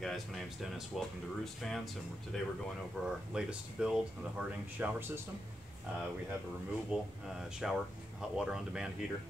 guys, my name is Dennis. Welcome to Roost Vans, and today we're going over our latest build of the Harding shower system. Uh, we have a removable uh, shower hot water on demand heater,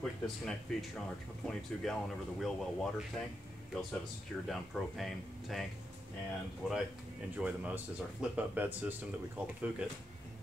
quick disconnect feature on our 22 gallon over the wheel well water tank. We also have a secured down propane tank, and what I enjoy the most is our flip up bed system that we call the Fugit,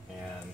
and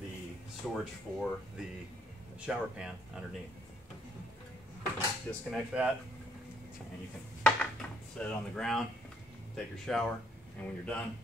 the storage for the shower pan underneath. Disconnect that, and you can set it on the ground, take your shower, and when you're done,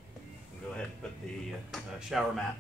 you go ahead and put the uh, shower mat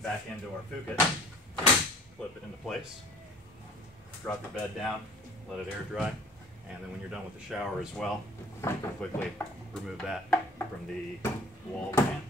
back into our Fugit, flip it into place, drop your bed down, let it air dry, and then when you're done with the shower as well, you can quickly remove that from the wall fan.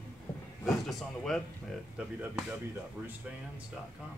Visit us on the web at www.roostvans.com.